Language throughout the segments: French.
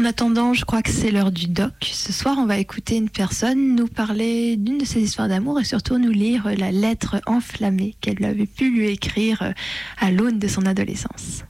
En attendant, je crois que c'est l'heure du doc. Ce soir, on va écouter une personne nous parler d'une de ses histoires d'amour et surtout nous lire la lettre enflammée qu'elle avait pu lui écrire à l'aune de son adolescence.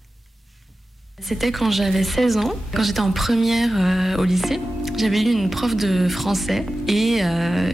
C'était quand j'avais 16 ans, quand j'étais en première euh, au lycée. J'avais eu une prof de français et euh,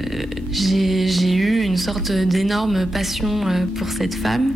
j'ai eu une sorte d'énorme passion euh, pour cette femme.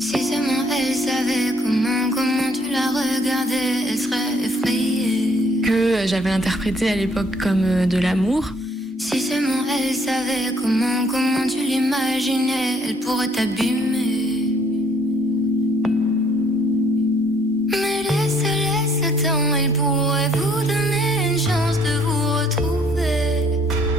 Si seulement elle savait comment, comment tu la regardais, elle serait effrayée. Que j'avais interprété à l'époque comme de l'amour. Si seulement elle savait comment, comment tu l'imaginais, elle pourrait t'abîmer.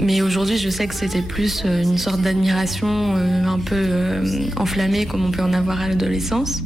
Mais aujourd'hui, je sais que c'était plus euh, une sorte d'admiration euh, un peu euh, enflammée comme on peut en avoir à l'adolescence.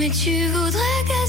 Mais tu voudrais qu'elle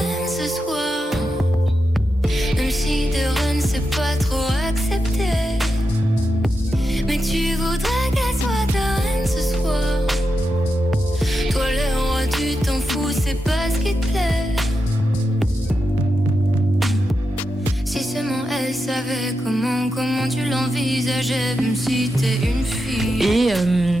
Et euh,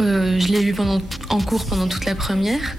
euh, je l'ai lu pendant, en cours pendant toute la première.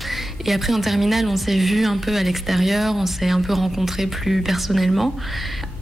Et après, en terminale, on s'est vu un peu à l'extérieur, on s'est un peu rencontrés plus personnellement.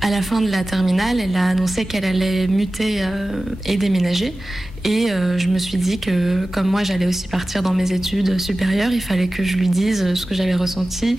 À la fin de la terminale, elle a annoncé qu'elle allait muter euh, et déménager. Et je me suis dit que, comme moi, j'allais aussi partir dans mes études supérieures, il fallait que je lui dise ce que j'avais ressenti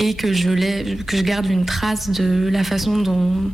et que je, que je garde une trace de la façon dont,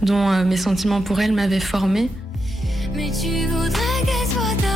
dont euh, mes sentiments pour elle m'avaient formée. Mais tu voudrais qu'elle soit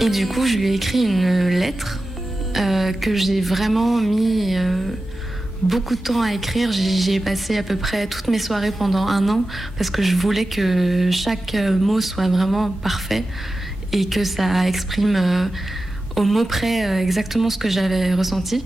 Et du coup, je lui ai écrit une lettre euh, que j'ai vraiment mis euh, beaucoup de temps à écrire. J'y ai passé à peu près toutes mes soirées pendant un an parce que je voulais que chaque mot soit vraiment parfait et que ça exprime euh, au mot près exactement ce que j'avais ressenti.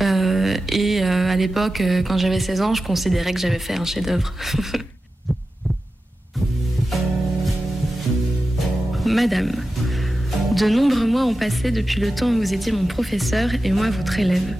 et à l'époque, quand j'avais 16 ans, je considérais que j'avais fait un chef-d'œuvre. Madame, de nombreux mois ont passé depuis le temps où vous étiez mon professeur et moi votre élève.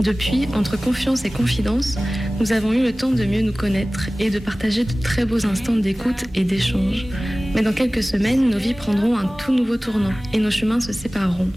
Depuis, entre confiance et confidence, nous avons eu le temps de mieux nous connaître et de partager de très beaux instants d'écoute et d'échange. Mais dans quelques semaines, nos vies prendront un tout nouveau tournant et nos chemins se sépareront.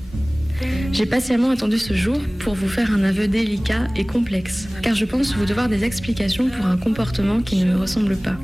J'ai patiemment attendu ce jour pour vous faire un aveu délicat et complexe, car je pense vous devoir des explications pour un comportement qui ne me ressemble pas.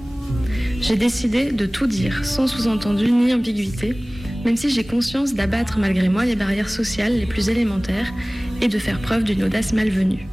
J'ai décidé de tout dire, sans sous-entendu ni ambiguïté, même si j'ai conscience d'abattre malgré moi les barrières sociales les plus élémentaires de faire preuve d'une audace malvenue.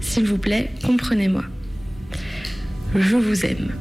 S'il vous plaît, comprenez-moi. Je vous aime.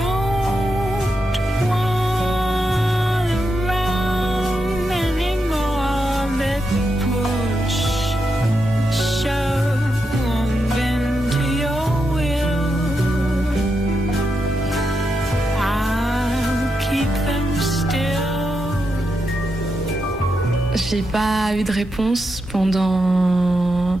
Pas eu de réponse pendant.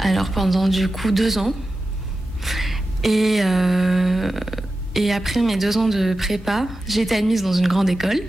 Alors, pendant du coup deux ans. Et, euh, et après mes deux ans de prépa, j'ai été admise dans une grande école.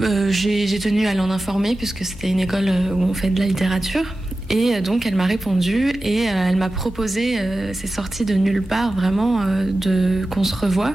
Euh, j'ai tenu à l'en informer puisque c'était une école où on fait de la littérature. Et donc elle m'a répondu et euh, elle m'a proposé, c'est sorti de nulle part vraiment, de qu'on se revoie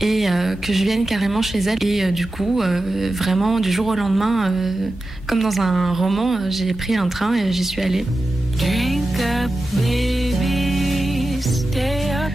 et que je vienne carrément chez elle. Et du coup, vraiment du jour au lendemain, comme dans un roman, j'ai pris un train et j'y suis allée.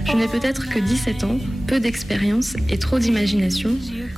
Je n'ai peut-être que 17 ans, peu d'expérience et trop d'imagination,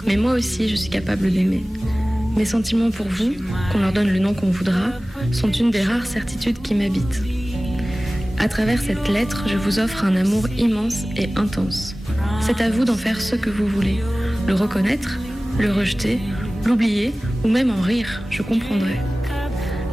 mais moi aussi je suis capable d'aimer. Mes sentiments pour vous, qu'on leur donne le nom qu'on voudra, sont une des rares certitudes qui m'habitent. À travers cette lettre, je vous offre un amour immense et intense. C'est à vous d'en faire ce que vous voulez. Le reconnaître, le rejeter, l'oublier ou même en rire, je comprendrai.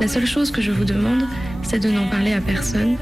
La seule chose que je vous demande, c'est de n'en parler à personne,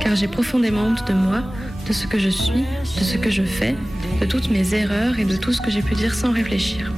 car j'ai profondément honte de moi, de ce que je suis, de ce que je fais, de toutes mes erreurs et de tout ce que j'ai pu dire sans réfléchir.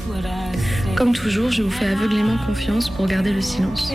Comme toujours, je vous fais aveuglément confiance pour garder le silence.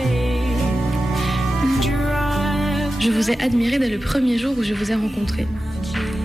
Je vous ai admiré dès le premier jour où je vous ai rencontré.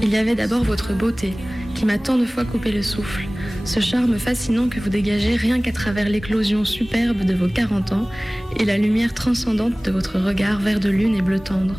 Il y avait d'abord votre beauté, qui m'a tant de fois coupé le souffle, ce charme fascinant que vous dégagez rien qu'à travers l'éclosion superbe de vos 40 ans et la lumière transcendante de votre regard vert de lune et bleu tendre.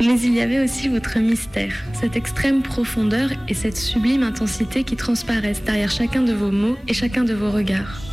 Mais il y avait aussi votre mystère, cette extrême profondeur et cette sublime intensité qui transparaissent derrière chacun de vos mots et chacun de vos regards.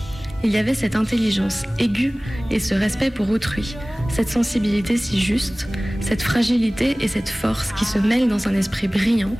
Il y avait cette intelligence aiguë et ce respect pour autrui, cette sensibilité si juste, cette fragilité et cette force qui se mêlent dans un esprit brillant,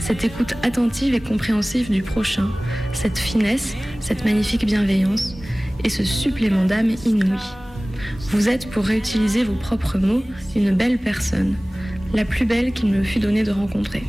cette écoute attentive et compréhensive du prochain, cette finesse, cette magnifique bienveillance et ce supplément d'âme inouï. Vous êtes, pour réutiliser vos propres mots, une belle personne, la plus belle qu'il me fut donné de rencontrer.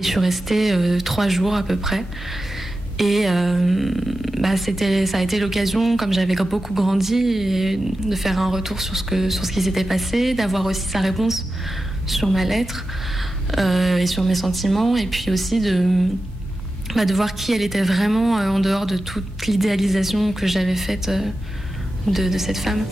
Je suis restée euh, trois jours à peu près. Et euh, bah, c'était, ça a été l'occasion, comme j'avais beaucoup grandi, de faire un retour sur ce, que, sur ce qui s'était passé, d'avoir aussi sa réponse sur ma lettre euh, et sur mes sentiments, et puis aussi de, bah, de voir qui elle était vraiment en dehors de toute l'idéalisation que j'avais faite de cette femme.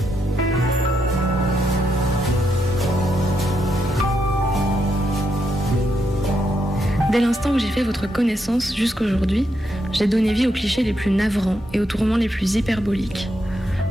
Dès l'instant où j'ai fait votre connaissance jusqu'aujourd'hui, j'ai donné vie aux clichés les plus navrants et aux tourments les plus hyperboliques.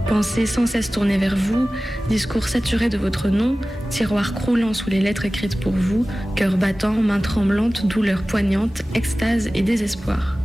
Pensées sans cesse tournées vers vous, discours saturés de votre nom, tiroirs croulant sous les lettres écrites pour vous, cœur battant, mains tremblantes, douleurs poignantes, extase et désespoir.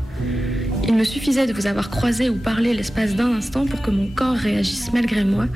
Il me suffisait de vous avoir croisé ou parlé l'espace d'un instant pour que mon corps réagisse malgré moi,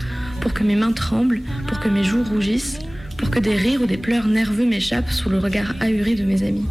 pour que mes mains tremblent, pour que mes joues rougissent, pour que des rires ou des pleurs nerveux m'échappent sous le regard ahuri de mes amis.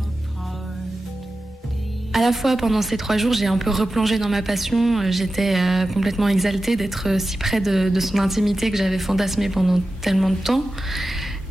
À la fois, pendant ces trois jours, j'ai un peu replongé dans ma passion. Euh, j'étais euh, complètement exaltée d'être euh, si près de, son intimité que j'avais fantasmé pendant tellement de temps.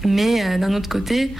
Mais d'un autre côté,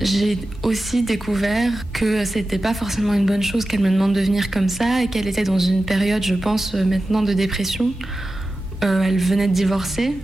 j'ai aussi découvert que c'était pas forcément une bonne chose qu'elle me demande de venir comme ça et qu'elle était dans une période, je pense, maintenant de dépression. elle venait de divorcer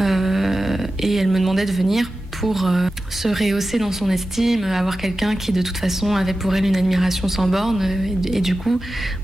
et elle me demandait de venir pour se rehausser dans son estime, avoir quelqu'un qui de toute façon avait pour elle une admiration sans borne. Et, du coup,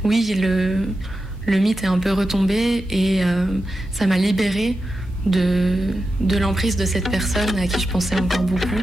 oui, le, mythe est un peu retombé et euh, ça m'a libérée de, de l'emprise de cette personne à qui je pensais encore beaucoup.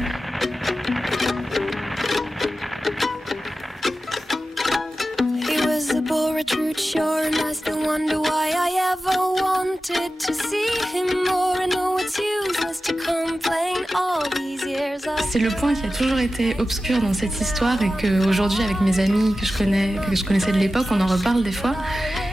C'est le point qui a toujours été obscur dans cette histoire et qu'aujourd'hui, avec mes amis que je, connais, que je connaissais de l'époque, on en reparle des fois.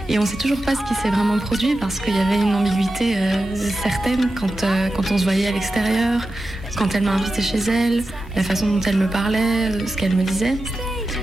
Et on ne sait toujours pas ce qui s'est vraiment produit parce qu'il y avait une ambiguïté euh, certaine quand, euh, quand on se voyait à l'extérieur, quand elle m'a invité chez elle, la façon dont elle me parlait, euh, ce qu'elle me disait.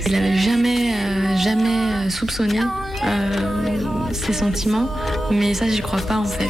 Elle n'avait jamais, jamais soupçonné ses sentiments, mais ça, j'y crois pas en fait,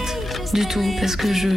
du tout, parce que je,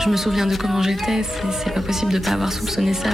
je me souviens de comment j'étais, c'est pas possible de pas avoir soupçonné ça.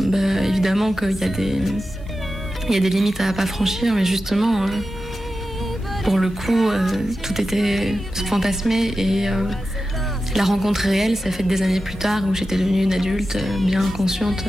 Bah, évidemment qu'il y a des il y a des limites à pas franchir, mais justement, euh, pour le coup, euh, tout était fantasmé et euh, la rencontre réelle, ça fait des années plus tard où j'étais devenue une adulte bien consciente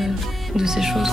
de ces choses.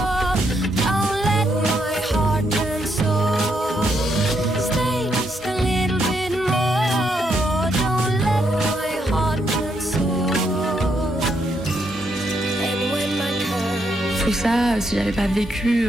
Tout ça, si j'avais pas vécu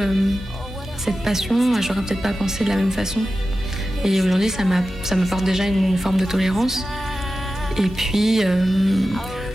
cette passion, j'aurais peut-être pas pensé de la même façon. Et aujourd'hui, ça m'apporte déjà une forme de tolérance. Et puis, euh,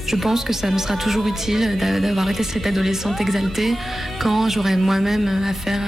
je pense que ça me sera toujours utile d'avoir été cette adolescente exaltée quand j'aurai moi-même affaire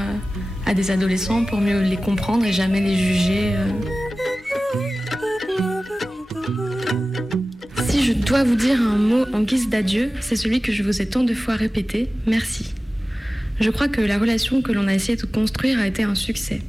à des adolescents pour mieux les comprendre et jamais les juger. Euh. Si je dois vous dire un mot en guise d'adieu, c'est celui que je vous ai tant de fois répété, merci. Je crois que la relation que l'on a essayé de construire a été un succès.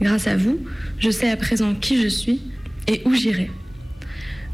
Grâce à vous, je sais à présent qui je suis et où j'irai.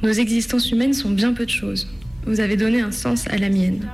Nos existences humaines sont bien peu de choses. Vous avez donné un sens à la mienne.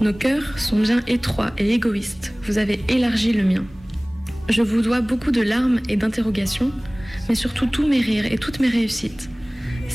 Nos cœurs sont bien étroits et égoïstes. Vous avez élargi le mien. Je vous dois beaucoup de larmes et d'interrogations, mais surtout tous mes rires et toutes mes réussites.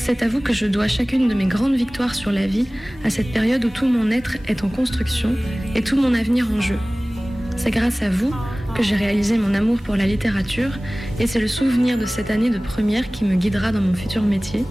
C'est à vous que je dois chacune de mes grandes victoires sur la vie, à cette période où tout mon être est en construction et tout mon avenir en jeu. C'est grâce à vous que j'ai réalisé mon amour pour la littérature et c'est le souvenir de cette année de première qui me guidera dans mon futur métier.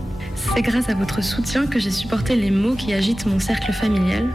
C'est grâce à votre soutien que j'ai supporté les maux qui agitent mon cercle familial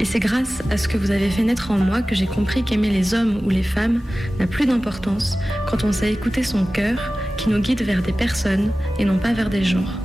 et c'est grâce à ce que vous avez fait naître en moi que j'ai compris qu'aimer les hommes ou les femmes n'a plus d'importance quand on sait écouter son cœur qui nous guide vers des personnes et non pas vers des genres.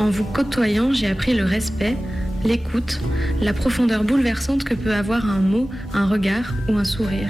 En vous côtoyant, j'ai appris le respect, l'écoute, la profondeur bouleversante que peut avoir un mot, un regard ou un sourire.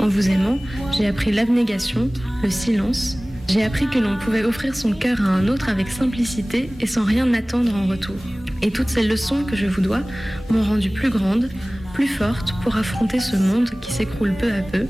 En vous aimant, j'ai appris l'abnégation, le silence. J'ai appris que l'on pouvait offrir son cœur à un autre avec simplicité et sans rien attendre en retour. Et toutes ces leçons que je vous dois m'ont rendue plus grande, plus forte pour affronter ce monde qui s'écroule peu à peu,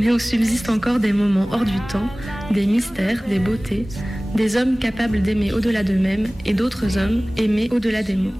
mais où subsistent encore des moments hors du temps, des mystères, des beautés, des hommes capables d'aimer au-delà d'eux-mêmes et d'autres hommes aimés au-delà des mots.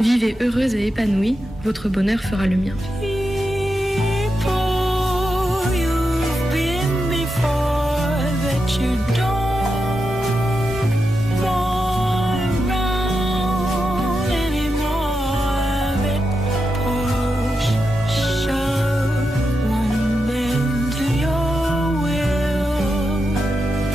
Vivez heureuse et épanouie, votre bonheur fera le mien.